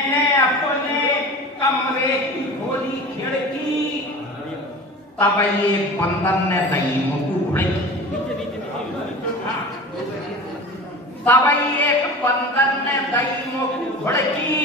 मैंने अपने कमरे की खोली खिड़की। तब ये बंदर ने दही मुकू उड़की तब एक बंदर ने दही मुकू उड़की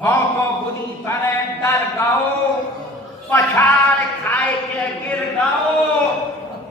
हो को बुरी तरह डर गओ, पछाड़ खाए के गिर गओ।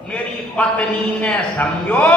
मेरी पत्नी ने समझो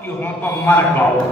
कि हो तो मर गओ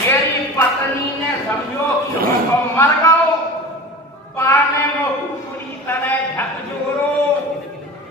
मेरी पत्नी ने समझो कि हो तो मर गओ पाने पूरी तरह झकझोरो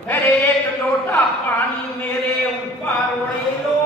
फिर एक लोटा पानी मेरे ऊपर उड़े लो।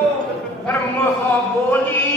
फिर मुझको बोली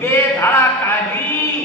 बेधड़ा कही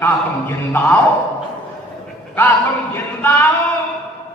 का तुम ज़िंदा हो? का तुम ज़िंदा हो?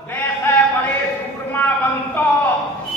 वैसे बड़े सूरमा बनतो,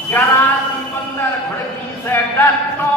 जरा सी बंदर खड़की से डरतो।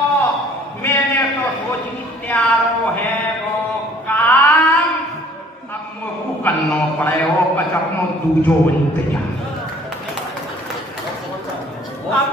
मैंने तो सोची त्यारो है मुझको करना पड़े हो कच अपनो दूजो इंतज़ाम अब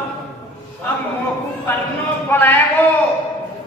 अब मुझको करना पड़े हो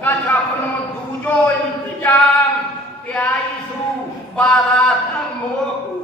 कच अपनो दूजो इंतज़ाम प्याईसु बारात मोकू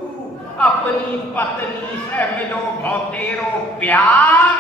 अपनी पत्नी से मिलो भौतेरो प्यार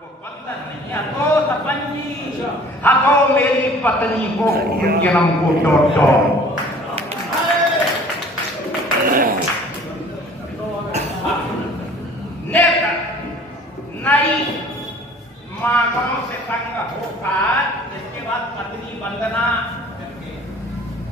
वो बंधन नहीं है तो तपंजी हको मेरी पत्नी को जन्म को डोटो नेत्र नई मांगों से तंग इसके बाद पत्नी वंदना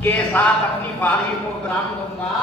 के साथ अपनी बारी को विराम दूँगा।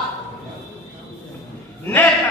नेत्र,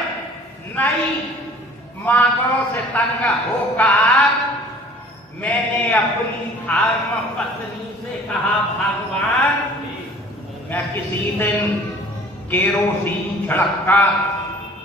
नई मांगों से तंग होकर मैंने अपनी धर्म पत्नी से कहा, भगवान, मैं किसी दिन केरोसिन छिड़ककर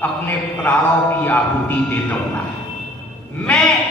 अपने प्राणों की आहुति दे दूँगा। मैं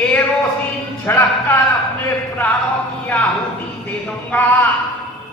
केरोसिन छिड़ककर अपने प्राणों की आहुति दे दूँगा।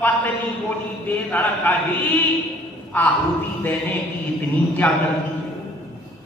पत्नी बोली, दे धड़का ही आहुति देने की इतनी क्या जल्दी है?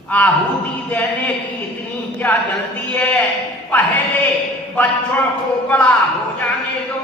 आहुति देने की इतनी क्या जल्दी है? पहले बच्चों को बड़ा हो जाने दो,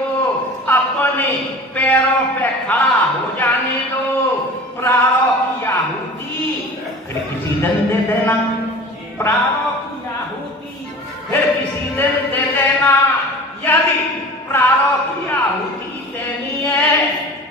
अपने पैरों पे खड़ा हो जाने दो। प्राणों की आहुति, फिर किसी दिन दे देना। प्राणों की दिन देना यदि प्राणों की आहुति देनी है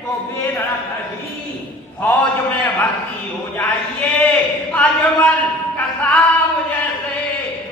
तो बेधड़क ही फौज में भर्ती हो जाइए अजमल कसाब जैसे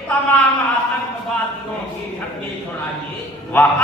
तमाम आतंकवादियों के झटके छुड़ाइए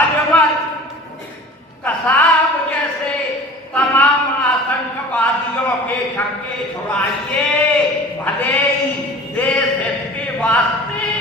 अजमल कसाब जैसे तमाम आतंकवादियों के छक्के छुड़ाइए भले ही देश हित के वास्ते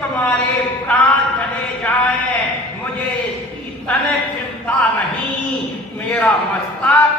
तुम्हारे प्राण चले जाए? मुझे इसकी तनिक चिंता नहीं। मेरा मस्तक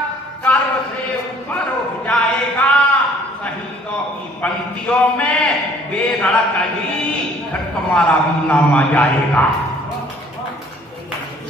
कर्म से ऊपर उठ जाएगा। शहीदों की पंक्तियों में बेधड़क ही फिर तुम्हारा भी नाम आ जाएगा।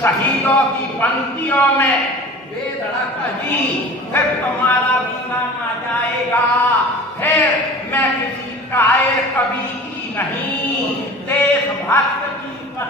शहीदों की पंक्तियों में बेधड़क ही फिर तुम्हारा भी नाम आ जाएगा। फिर मैं किसी कायर कभी की नहीं। देशभक्त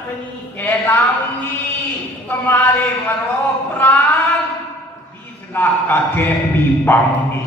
की पत्नी कहलाऊँगी तुम्हारे मरणोपरांत बीस लाख का चेक भी पाऊँगी।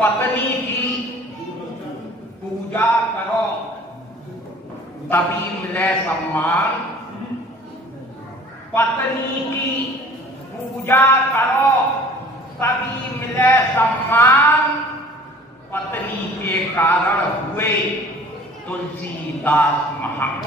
पत्नी की पूजा करो, तभी मिले सम्मान। पत्नी की पूजा करो, तभी मिले सम्मान। पत्नी के कारण हुए तुलसीदास महान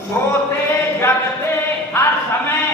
सोते, जगते, हर समय।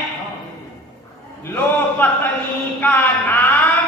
लो पत्नी का नाम,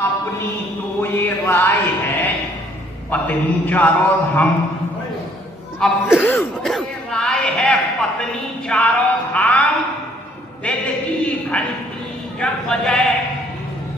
अपनी तो ये राय है, पत्नी चारों धाम। अपनी तो राय है, पत्नी चारों धाम। दिल की घंटी जब बजे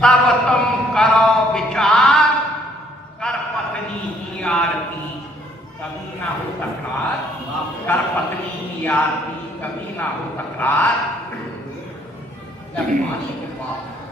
तब तुम करो विचार। की आरती कभी ना हो तकरार कर पत्नी की आरती कभी ना हो तकरार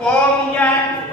ओम जय